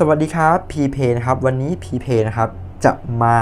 สวัสดีครับพีเพนะครับวันนี้พีเพนะครับจะมา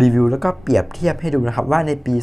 รีวิวแล้วก็เปรียบเทียบให้ดูนะครับว่าในปี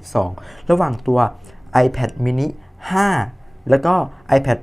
2022 ระหว่างตัว iPad mini 5 แล้วก็ iPad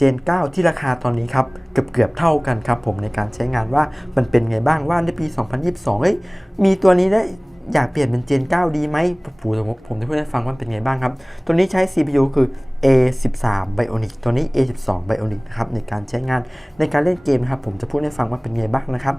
Gen 9 ที่ราคาตอนนี้ครับเกือบเกือบๆเท่ากันครับผมในการใช้งานว่ามันเป็นไงบ้างว่าในปี 2022เฮ้ยมีตัวนี้ได้ อยากเปลี่ยนเป็น Gen 9ดีไหมผมผมจะพูดให้ฟังว่าเป็นไงบ้างครับ ตัวนี้ใช้ CPU คือ A13 Bionic ตัวนี้ A12 Bionic นะครับในการใช้งานในการเล่นเกมนะครับ ผมจะพูดให้ฟังว่าเป็นไงบ้างนะครับ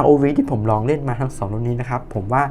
ROV ที่ผมลองเล่นมาทั้งสองรุ่นนี้นะครับ ผมว่า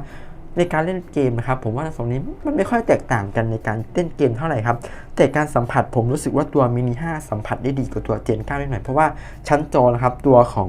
ในการเล่นเกมนะครับ ผมว่าทั้งสองนี้มันไม่ค่อยแตกต่างกันในการเล่นเกมเท่าไหร่ครับ แต่การสัมผัสผมรู้สึกว่าตัว mini 5สัมผัสได้ดีกว่าตัว Gen 9นิดหน่อยเพราะว่าชั้นจอนะครับตัวของ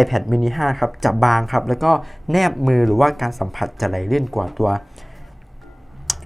iPad mini 5 ครับ จะบางครับ แล้วก็แนบมือหรือว่าการสัมผัสจะไหลลื่นกว่าตัว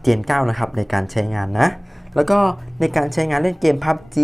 Gen 9 นะครับ ในการใช้งานนะ แล้วก็ในการใช้งานเล่นเกม PUBG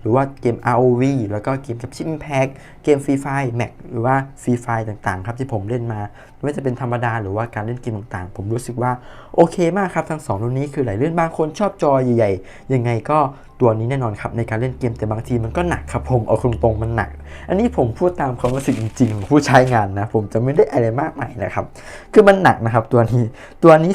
หรือว่าเกม ROV แล้วก็เกมกับชิ Impact เกม Free Fire Max หรือว่า Free Fire ต่างๆ ครับที่ผมเล่นมาไม่ว่าจะเป็นธรรมดาหรือว่าการเล่นเกมต่างๆ ผมรู้สึกว่าโอเคมากครับทั้งสองรุ่นนี้คือหลลื่นบางคนชอบจอใหญ่ๆ ยังไงก็ตัวนี้แน่นอนครับในการเล่นเกมแต่บางทีมันก็หนักครับผมเอาตรงๆมันหนัก อันนี้ผมพูดตามความรู้สึกจริงๆของผู้ใช้งานนะ ผมจะไม่ได้อะไรมากมายนะครับ คือมันหนักนะครับตัวนี้ตัวนี้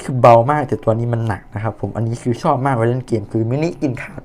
คือเบามากแต่ตัวนี้มันหนักนะครับผมอันนี้คือชอบมากเวลาเล่นเกมคือมินิกินขาด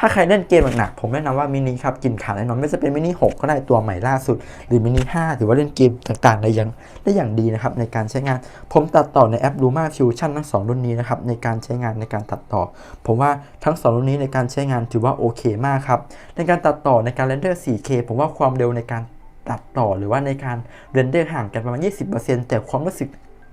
ถ้าใครเล่นเกมหนักๆผมแนะนำว่ามินิครับกินขาดแน่นอนไม่ว่าจะเป็นมินิ6ก็ได้ตัวใหม่ล่าสุด หรือมินิ5ถือว่าเล่นเกมต่างๆได้ย่างได้อย่างดีนะครับในการใช้งาน ผมตัดต่อในแอป Luma Fusion ทั้ง 2 รุ่นนี้นะครับในการใช้งานในการตัดต่อ ผมว่าทั้ง 2 รุ่นนี้ในการใช้งานถือว่าโอเคมากครับในการตัดต่อในการเรนเดอร์ 4K ผมว่าความเร็วในการตัดต่อหรือว่าในการเรนเดอร์ห่างกันประมาณ 20%แต่ความรู้สึก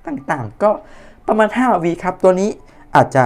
ต่างๆ ก็ประมาณ5วิครับตัวนี้อาจจะ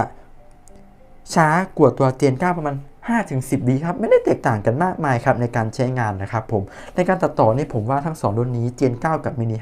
ช้ากว่าตัวเจน9ประมาณ 5-10วิครับไม่ได้แตกต่างกันมากมายครับในการใช้งานนะครับผมในการตัดต่อนี่ผมว่าทั้ง 2 รุ่นนี้เจน 9 กับมินิ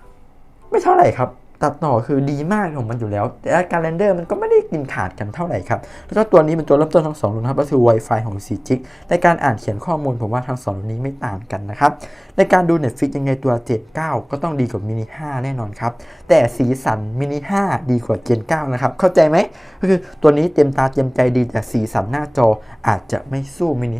5ไม่เท่าไหร่ครับ ตัดต่อคือดีมากของมันอยู่แล้ว แต่การเรนเดอร์มันก็ไม่ได้กินขาดกันเท่าไหร่ครับแล้วก็ตัวนี้เป็นตัวเริ่มต้นทั้ง2รุ่นครับก็คือ Wi-Fi ของ4 g ในการอ่านเขียนข้อมูลผมว่าทั้ง2รุ่นนี้ไม่ต่างกันนะครับในการดู Netflix ยังไงตัว 7 9 ก็ต้องดีกว่ามินิ5แน่นอนครับแต่สีสันมินิ5ดีกว่า Gen 9นะครับเข้าใจไหมก็คือตัวนี้เต็มตาเต็มใจดีแต่สีสันหน้าจออาจจะไม่สู้มินิ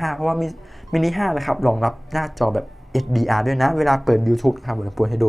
5เพราะว่ามินิ5นะครับรองรับหน้าจอแบบ HDR ด้วยนะ เวลาเปิด YouTube นะครับผมจะปิดให้ดู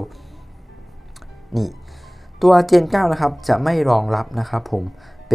นี่ ตัว Gen 9 นะครับ จะไม่รองรับนะครับผม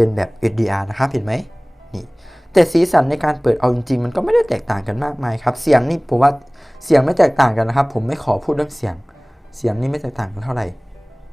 เป็นแบบ HDR นะครับเห็นไหมนี่แต่สีสันในการเปิดเอาจริงๆ มันก็ไม่ได้แตกต่างกันมากมายครับ เสียงนี่ผมว่าเสียงไม่แตกต่างกันนะครับ ผมไม่ขอพูดเรื่องเสียง เสียงนี่ไม่แตกต่างกันเท่าไหร่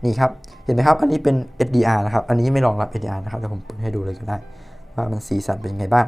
นี่ครับเห็นไหมครับ อันนี้เป็น HDR นะครับ อันนี้ไม่รองรับ HDR นะครับเดี๋ยวผมเปิดให้ดูเลยก็ได้ ว่ามันสีสันเป็นยังไงบ้าง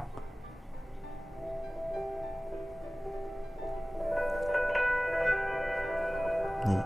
นี่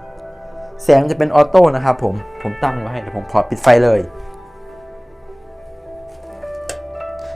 แสงจะเป็นออโต้นะครับผมผมตั้งไว้ให้เดี๋ยวผมขอปิดไฟเลย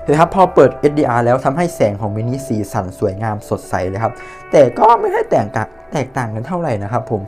นไหมครับพอเปิด SDR แล้วทำให้แสงของมินิสีสันสวยงามสดใสเลยครับ แต่ก็ไม่ให้แตกต่างแตกต่างกันเท่าไหร่นะครับผม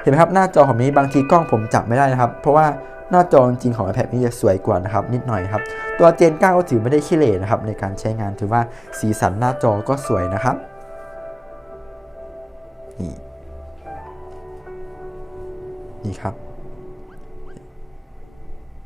เห็นไหมครับหน้าจอของมินิบางทีกล้องผมจับไม่ได้นะครับ เพราะว่าหน้าจอจริงของ iPad mini จะสวยกว่านะครับนิดหน่อยครับ ตัว Gen 9ก็ถือไม่ได้ขี้เหร่นะครับในการใช้งานถือว่าสีสันหน้าจอก็สวยนะครับนี่นี่ครับ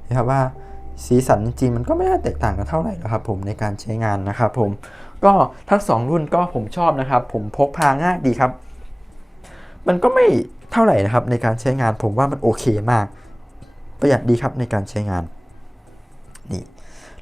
เห็นครับว่า สีสันจริงๆมันก็ไม่ได้แตกต่างกันเท่าไหร่นะครับผมในการใช้งานนะครับผมก็ทั้งสองรุ่นก็ผมชอบนะครับ ผมพกพาง่ายดีครับ มันก็ไม่เท่าไหร่นะครับในการใช้งานผมว่ามันโอเคมาก ประหยัดดีครับในการใช้งานนี่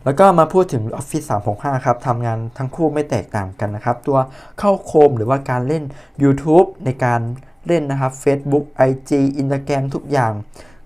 แล้วก็มาพูดถึง Office 365 ครับทำงานทั้งคู่ไม่แตกต่างกันนะครับ ตัวเข้าโคมหรือว่าการเล่น YouTube ในการเล่นนะครับ Facebook IG Instagram ทุกอย่าง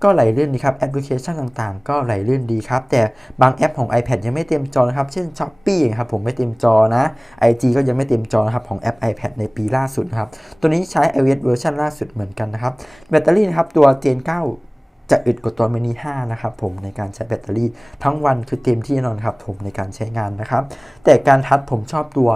ก็ไหลลื่นดีครับแอปพลิเคชันต่างๆ ก็ไหลลื่นดีครับ แต่บางแอปของ iPad ยังไม่เต็มจอนะครับ เช่น s h o p e e ครับผมไม่เต็มจอนะ IG ก็ยังไม่เต็มจอนะครับของแอป iPad ในปีล่าสุดครับ ตัวนี้ใช้ iOS เวอร์ชันล่าสุดเหมือนกันนะครับ แบตเตอรี่นะครับตัว Gen 9จะอึดกว่าตัว mini 5นะครับผมในการใช้แบตเตอรี่ทั้งวันคือเต็มที่นอนครับผมในการใช้งานนะครับ แต่การทัชผมชอบตัว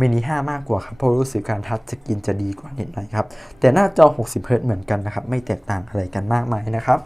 มินิ5มากกว่าครับเพราะรู้สึกการทัชสกรีนจะดีกว่านิดหน่อยครับ แต่หน้าจอ 60 Hz เหมือนกันนะครับ ไม่แตกต่างอะไรกันมากมายนะครับ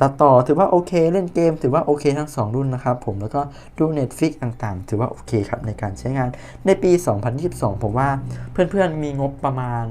ตัดต่อถือว่าโอเคเล่นเกม ถือว่าโอเคทั้ง 2 รุ่นนะครับผมแล้วก็ดู Netflix ต่างๆ ถือว่าโอเคครับในการใช้งานในปี 2022 ผมว่าเพื่อนๆมีงบประมาณ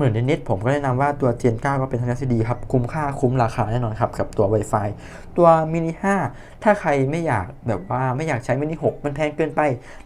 หมื่นนิดๆผมก็แนะนำว่าตัว Gen 9 ก็เป็นทางเลือกที่ดีครับ คุ้มค่าคุ้มราคาแน่นอนครับ กับตัว Wi-Fi ตัว Mini 5 ถ้าใครไม่อยากแบบว่าไม่อยากใช้ Mini 6 มันแพงเกินไป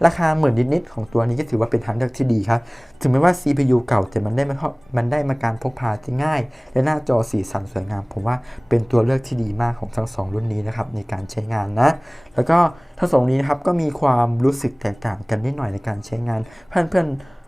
ราคาหมื่นนิดๆของตัวนี้ก็ถือว่าเป็นทางเลือกที่ดีครับ ถึงแม้ว่า CPU เก่าแต่มันได้มามันได้มาการพกพาที่ง่าย และหน้าจอสีสันสวยงาม ผมว่าเป็นตัวเลือกที่ดีมากของทั้งสองรุ่นนี้นะครับในการใช้งานนะ แล้วก็ทั้งสองนี้นะครับก็มีความรู้สึกแตกต่างกันนิดหน่อยในการใช้งานเพื่อนๆ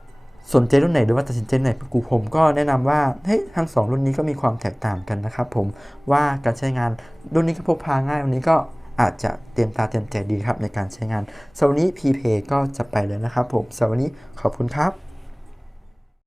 สนใจรุ่นไหนหรือว่าตัดสินใจนไหนป็นกูผมก็แนะนำว่าเฮ้ยทั้งสองรุ่นนี้ก็มีความแตกต่างกันนะครับผมว่าการใช้งานรุ่นนี้ก็พกพาง่ายรุ่นนี้ก็อาจจะเตรียมตาเตรียมใจดีครับในการใช้งานสำหรับวันนี้พีเพก็จะไปเลยนะครับผมสำหรับวันนี้ขอบคุณครับ